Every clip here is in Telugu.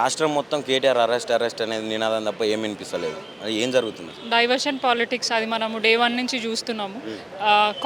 రాష్ట్రం మొత్తం కేటీఆర్ అరెస్ట్ అరెస్ట్ అనేది నినాదం తప్ప ఏం వినిపిస్తలేదు. అది ఏం జరుగుతుంది? డైవర్షన్ పాలిటిక్స్ అది మనము డే వన్ నుంచి చూస్తున్నాము.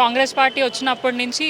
కాంగ్రెస్ పార్టీ వచ్చినప్పటి నుంచి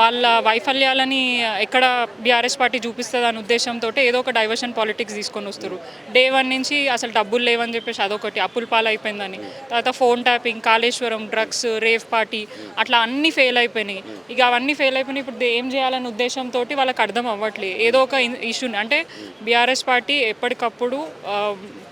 వాళ్ళ వైఫల్యాలని ఎక్కడ బీఆర్ఎస్ పార్టీ చూపిస్తుంది అనే ఉద్దేశంతో ఏదో ఒక డైవర్షన్ పాలిటిక్స్ తీసుకొని వస్తారు డే వన్ నుంచి అసలు డబ్బులు లేవని చెప్పేసి అదొకటి అప్పుల పాలు అయిపోయిందని తర్వాత phone tapping Kaleshwaram drugs rave party అట్లా అన్నీ ఫెయిల్ అయిపోయినాయి. ఇక అవన్నీ ఫెయిల్ అయిపోయినాయి ఇప్పుడు ఏం చేయాలనే ఉద్దేశంతో వాళ్ళకి అర్థం అవ్వట్లేదు. ఏదో ఒక ఇష్యూని అంటే బీఆర్ఎస్ పార్టీ ఎప్పటికప్పుడు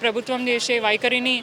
ప్రభుత్వం చేసే వైఖరిని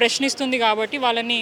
ప్రశ్నిస్తుంది కాబట్టి వాళ్ళని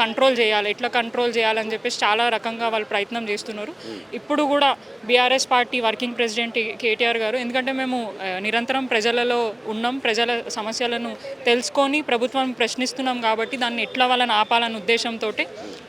కంట్రోల్ చేయాలి. ఎట్లా కంట్రోల్ చేయాలని చెప్పేసి చాలా రకంగా వాళ్ళు ప్రయత్నం చేస్తున్నారు. ఇప్పుడు కూడా BRS party working president KTR garu ఎందుకంటే మేము నిరంతరం ప్రజలలో ఉన్నాం. ప్రజల సమస్యలను తెలుసుకొని ప్రభుత్వం ప్రశ్నిస్తున్నాం కాబట్టి దాన్ని ఎట్లా వాళ్ళని ఆపాలనే ఉద్దేశంతో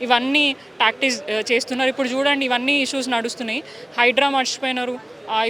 ఇవన్నీ ప్రాక్టీస్ చేస్తున్నారు. ఇప్పుడు చూడండి ఇవన్నీ ఇష్యూస్ నడుస్తున్నాయి. హైడ్రా మర్చిపోయినారు.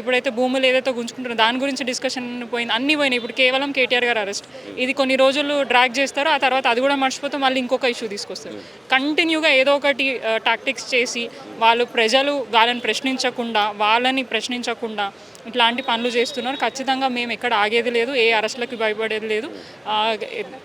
ఇప్పుడైతే భూములు ఏదైతే గుంజుకుంటారో దాని గురించి డిస్కషన్ పోయింది. అన్నీ పోయినాయి. ఇప్పుడు కేవలం కేటీఆర్ గారు అరెస్ట్ ఇది కొన్ని రోజులు డ్రాగ్ చేస్తారు ఆ తర్వాత అది కూడా మర్చిపోతే మళ్ళీ ఇంకొక ఇష్యూ తీసుకొస్తారు. కంటిన్యూగా ఏదో ఒకటి టాక్టిక్స్ చేసి వాళ్ళు ప్రజలు వాళ్ళని ప్రశ్నించకుండా వాళ్ళని ప్రశ్నించకుండా ఇట్లాంటి పనులు చేస్తున్నారు. ఖచ్చితంగా మేము ఎక్కడ ఆగేది లేదు ఏ అరెస్టులకి భయపడేది లేదు.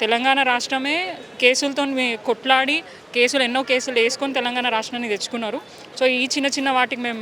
తెలంగాణ రాష్ట్రమే కేసులతో కొట్లాడి కేసులు ఎన్నో కేసులు వేసుకొని తెలంగాణ రాష్ట్రాన్ని తెచ్చుకున్నారు. సో ఈ చిన్న చిన్న వాటికి మేము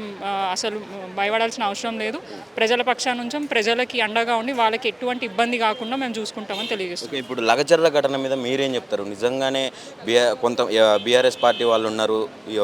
అసలు భయపడాల్సిన అవసరం లేదు. ప్రజల పక్షాన నుంచి ప్రజలకి అండగా ఉండి వాళ్ళకి ఎటువంటి ఇబ్బంది కాకుండా మేము చూసుకుంటామని తెలియజేస్తున్నాం. ఓకే ఇప్పుడు లగచర్ల ఘటన మీద మీరేం చెప్తారు? నిజంగానే బిఆర్ కొంత బీఆర్ఎస్ పార్టీ వాళ్ళు ఉన్నారు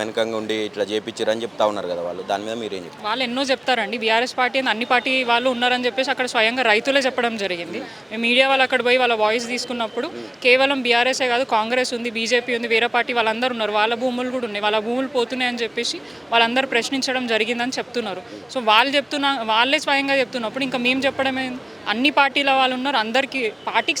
వెనకంగా ఉండి ఇట్లా చేపించారు అని చెప్తా ఉన్నారు కదా వాళ్ళు. దాని మీద మీరేం చెప్తారు? వాళ్ళు ఎన్నో చెప్తారండి. బీఆర్ఎస్ పార్టీ అన్ని పార్టీ వాళ్ళు ఉన్నారని చెప్పేసి అక్కడ స్వయంగా రైతులే చెప్పడం జరిగింది. మేము మీడియా వాళ్ళు అక్కడ పోయి వాళ్ళ వాయిస్ తీసుకున్నప్పుడు కేవలం బీఆర్ఎస్ఏ కాదు కాంగ్రెస్ ఉంది బీజేపీ ఉంది వేరే పార్టీ వాళ్ళందరూ ఉన్నారు. వాళ్ళ భూములు కూడా ఉన్నాయి. వాళ్ళ భూములు పోతున్నాయని చెప్పేసి వాళ్ళందరూ ప్రశ్నించడం జరిగిందని చెప్తున్నారు. సో వాళ్ళు చెప్తున్న వాళ్ళే స్వయంగా చెప్తున్నప్పుడు ఇంకా మేము చెప్పడమే అన్ని పార్టీల వాళ్ళు ఉన్నారు. అందరికీ పార్టీకి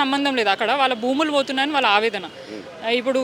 సంబంధం లేదు. అక్కడ వాళ్ళ భూములు పోతున్నాయని వాళ్ళ ఆవేదన. ఇప్పుడు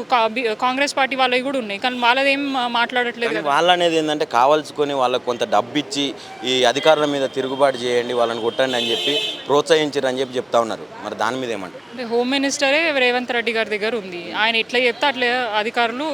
కాంగ్రెస్ పార్టీ వాళ్ళవి కూడా ఉన్నాయి. కానీ వాళ్ళదేం మాట్లాడట్లేదు కానీ వాళ్ళు అనేది ఏంటంటే కావాల్సుకొని వాళ్ళకు కొంత డబ్బు ఇచ్చి ఈ అధికారుల మీద తిరుగుబాటు చేయండి వాళ్ళని కొట్టండి అని చెప్పి ప్రోత్సహించారు అని చెప్పి చెప్తా ఉన్నారు. మరి దాని మీద ఏమంటారు? అంటే హోమ్ మినిస్టరే రేవంత్ రెడ్డి గారి దగ్గర ఉంది. ఆయన ఎట్లా చెప్తే అట్లా అధికారులు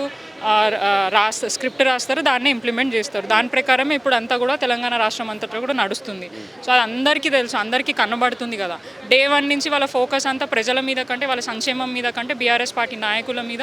రాస్త స్క్రిప్ట్ రాస్తారు దాన్ని ఇంప్లిమెంట్ చేస్తారు. దాని ప్రకారమే ఇప్పుడు అంతా కూడా తెలంగాణ రాష్ట్రం అంతటా కూడా నడుస్తుంది. సో అది అందరికీ తెలుసు అందరికీ కనబడుతుంది కదా. డే వన్ నుంచి వాళ్ళ ఫోకస్ అంతా ప్రజల మీద కంటే వాళ్ళ సంక్షేమం మీద కంటే బీఆర్ఎస్ పార్టీ నాయకుల మీద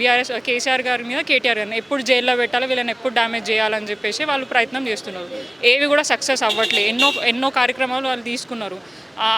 బీఆర్ఎస్ కేసీఆర్ గారి మీద కేటీఆర్ గారిని ఎప్పుడు జైల్లో పెట్టాలి వీళ్ళని ఎప్పుడు డ్యామేజ్ చేయాలని చెప్పేసి వాళ్ళు ప్రయత్నం చేస్తున్నారు. ఏవి కూడా సక్సెస్ అవ్వట్లేదు ఎన్నో ఎన్నో కార్యక్రమాలు వాళ్ళు తీసుకున్నారు.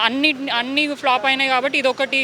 అన్ని అన్ని ఫ్లాప్ అయినాయి కాబట్టి ఇది ఒకటి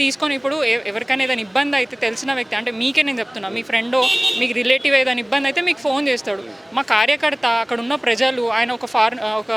తీసుకొని ఇప్పుడు ఎవరికైనా ఏదైనా ఇబ్బంది అయితే తెలిసిన వ్యక్తి అంటే మీకే నేను చెప్తున్నా మీ ఫ్రెండో మీకు రిలేటివ్ ఏదైనా ఇబ్బంది అయితే మీకు ఫోన్ చేస్తాడు. మా కార్యకర్త అక్కడ ఉన్న ప్రజలు ఆయన ఒక ఫార్ ఒక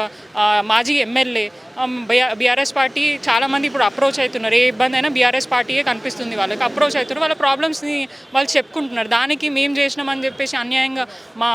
మాజీ ఎమ్మెల్యే Um, బీఆర్ఎస్ పార్టీ చాలామంది ఇప్పుడు అప్రోచ్ అవుతున్నారు. ఏ ఇబ్బంది అయినా బీఆర్ఎస్ పార్టీయే కనిపిస్తుంది వాళ్ళకి. అప్రోచ్ అవుతున్నారు. వాళ్ళ ప్రాబ్లమ్స్ని వాళ్ళు చెప్పుకుంటున్నారు. దానికి మేము చేసినామని చెప్పేసి అన్యాయంగా మా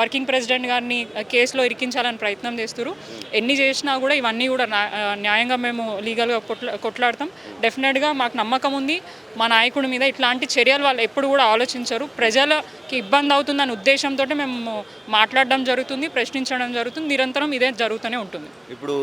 వర్కింగ్ ప్రెసిడెంట్ గారిని కేసులో ఇరికించాలని ప్రయత్నం చేస్తారు. ఎన్ని చేసినా కూడా ఇవన్నీ కూడా న్యాయంగా మేము లీగల్గా కొట్లా కొట్లాడతాం. డెఫినెట్గా మాకు నమ్మకం ఉంది. మా నాయకుడి మీద ఇట్లాంటి చర్యలు వాళ్ళు ఎప్పుడు కూడా ఆలోచించరు. ప్రజలకి ఇబ్బంది అవుతుందనే ఉద్దేశంతో మేము మాట్లాడడం జరుగుతుంది ప్రశ్నించడం జరుగుతుంది. నిరంతరం ఇదే జరుగుతూనే ఉంటుంది. ఇప్పుడు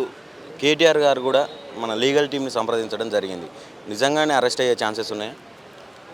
కేటీఆర్ గారు కూడా మన లీగల్ టీంని సంప్రదించడం జరిగింది. నిజంగానే అరెస్ట్ అయ్యే ఛాన్సెస్ ఉన్నాయా?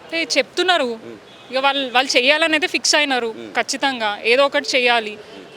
అంటే చెప్తున్నారు. ఇక వాళ్ళు వాళ్ళు చేయాలని అయితే ఫిక్స్ అయినారు. ఖచ్చితంగా ఏదో ఒకటి చేయాలి.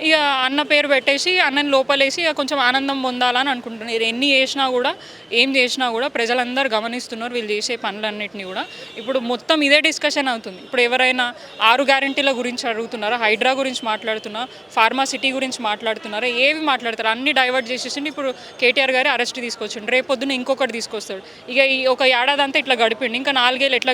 ఇక అన్న పేరు పెట్టేసి అన్నని లోపలేసి ఇక కొంచెం ఆనందం పొందాలని అనుకుంటున్నారు ఎన్ని చేసినా కూడా ఏం చేసినా కూడా ప్రజలందరూ గమనిస్తున్నారు వీళ్ళు చేసే పనులన్నింటినీ కూడా. ఇప్పుడు మొత్తం ఇదే డిస్కషన్ అవుతుంది. ఇప్పుడు ఎవరైనా ఆరు గ్యారంటీల గురించి అడుగుతున్నారా హైడ్రా గురించి మాట్లాడుతున్నారు ఫార్మా సిటీ గురించి మాట్లాడుతున్నారా ఏవి మాట్లాడతారు అన్ని డైవర్ట్ చేసేసి ఇప్పుడు కేటీఆర్ గారు అరెస్ట్ తీసుకొచ్చిండు. రేపు పొద్దున్న ఇంకొకటి తీసుకొస్తాడు. ఇక ఈ ఒక ఏడాది అంతా ఇట్లా గడిపిండి. ఇంకా నాలుగేళ్ళు ఎట్లా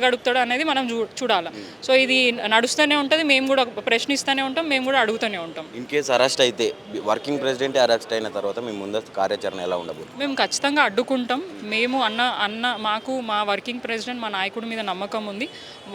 గడుపుతాడు అనేది మనం చూ చూడాలి. సో ఇది నడుస్తూనే ఉంటుంది. మేము కూడా ప్రశ్నిస్తూనే ఉంటాం. మేము కూడా అడుగుతూనే ఉంటాం. కేస్ అరెస్ట్ అయితే వర్కింగ్ ప్రెసిడెంట్ అరెస్ట్ అయిన తర్వాత మీ ముందస్తు కార్యాచరణ ఎలా ఉండబోతుంది? మేము ఖచ్చితంగా అడ్డుకుంటాం. మేము అన్న అన్న మాకు మా వర్కింగ్ ప్రెసిడెంట్ మా నాయకుడి మీద నమ్మకం ఉంది.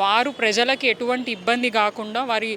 వారు ప్రజలకి ఎటువంటి ఇబ్బంది కాకుండా వారి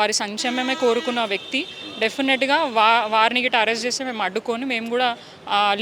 వారి సంక్షేమమే కోరుకున్న వ్యక్తి డెఫినెట్గా వా వారిని గిట్ట అరెస్ట్ చేస్తే మేము అడ్డుకొని మేము కూడా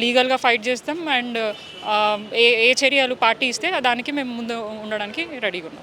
లీగల్గా ఫైట్ చేస్తాం. అండ్ ఏ ఏ చర్యలు పార్టీ ఇస్తే దానికి మేము ముందు ఉండడానికి రెడీగా ఉన్నాం.